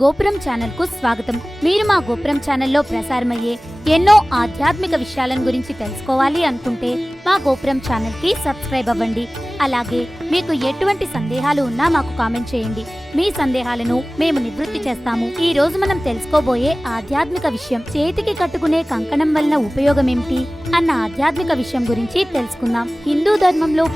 గోపురం ఛానల్కు స్వాగతం. మీరు మా గోపురం ఛానల్లో ప్రసారమయ్యే ఎన్నో ఆధ్యాత్మిక విషయాలను గురించి తెలుసుకోవాలి అనుకుంటే మా గోపురం ఛానల్కి సబ్స్క్రైబ్ అవ్వండి. అలాగే మీకు ఎటువంటి సందేహాలు ఉన్నా మాకు కామెంట్ చేయండి. మీ సందేహాలను మేము నివృత్తి చేస్తాము. ఈ రోజు మనం తెలుసుకోబోయే ఆధ్యాత్మిక విషయం. చేతికి కట్టుకునే కంకణం వలన ఉపయోగం ఏమిటి అన్న ఆధ్యాత్మిక విషయం గురించి తెలుసుకుందాం. హిందూ ధర్మంలో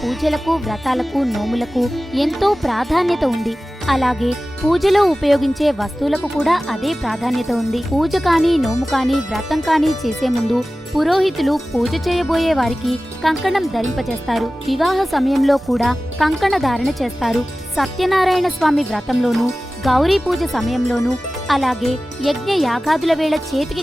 పూజలకు వ్రతాలకు నోములకు ఎంతో ప్రాధాన్యత ఉంది. అలాగే పూజలో ఉపయోగించే వస్తువులకు కూడా అదే ప్రాధాన్యత ఉంది. పూజ కానీ నోము కానీ వ్రతం కానీ చేసే ముందు పురోహితులు పూజ చేయబోయే వారికి కంకణం ధరింపచేస్తారు. వివాహ సమయంలో కూడా కంకణ ధారణ చేస్తారు. సత్యనారాయణ స్వామి వ్రతంలోనూ గౌరీ పూజ సమయంలోనూ అలాగే యజ్ఞ యాగాదుల వేళ చేతికి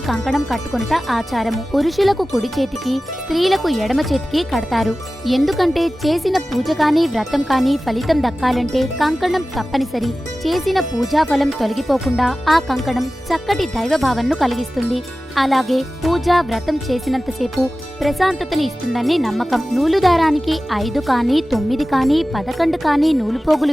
కంకణం కట్టుకొనుట ఆచారము. పురుషులకు కుడి చేతికి స్త్రీలకు ఎడమ చేతికి కడతారు. ఎందుకంటే చేసిన పూజ కానీ వ్రతం కానీ ఫలితం దక్కాలంటే కంకణం తప్పనిసరి. చేసిన పూజా ఫలం తొలగిపోకుండా ఆ కంకణం చక్కటి దైవభావన్ను కలిగిస్తుంది. అలాగే పూజ వ్రతం చేసినంతసేపు ప్రశాంతతని ఇస్తుందని నమ్మకం. నూలు దారానికి ఐదు కానీ తొమ్మిది కానీ పదకొండు కానీ నూలుపోగులు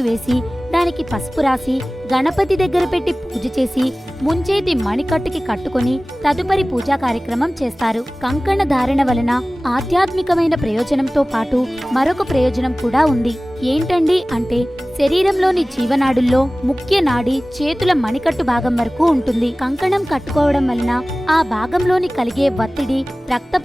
వేసి దానికి పసుపు రాసి గణపతి దగ్గర పెట్టి పూజ చేసి ముంచేతి మణికట్టుకి కట్టుకొని తదుపరి పూజా కార్యక్రమం చేస్తారు. కంకణ ధారణ వలన ఆధ్యాత్మికమైన ప్రయోజనంతో పాటు మరొక ప్రయోజనం కూడా ఉంది. ఏంటండి అంటే శరీరంలోని జీవనాడుల్లో ముఖ్య నాడి చేతుల మణికట్టు భాగం వరకు ఉంటుంది. కంకణం కట్టుకోవడం వలన ఆ భాగంలోని కలిగే ఒత్తిడి రక్త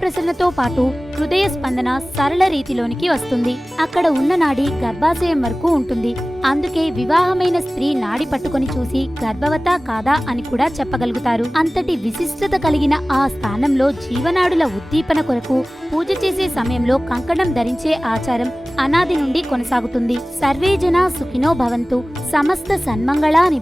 ప్రసరణతో పాటు హృదయ స్పందన సరళ రీతిలోనికి వస్తుంది. అక్కడ ఉన్న నాడి గర్భాశయం వరకు ఉంటుంది. అందుకే వివాహమైన స్త్రీ నాడి పట్టుకొని చూసి గర్భవతా కాదా అని కూడా చెప్పగలుగుతారు. అంతటి విశిష్టత కలిగిన ఆ స్థానంలో జీవనాడుల ఉద్దీపన కొరకు పూజ చేసే సమయంలో కంకణం ధరించే ఆచారం అనాది నుండి కొనసాగుతుంది. సర్వేజన సుఖినో భవంతు సమస్త సన్మంగళాని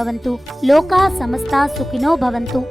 భవంతు లోకా సమస్త సుఖినో భవంతు.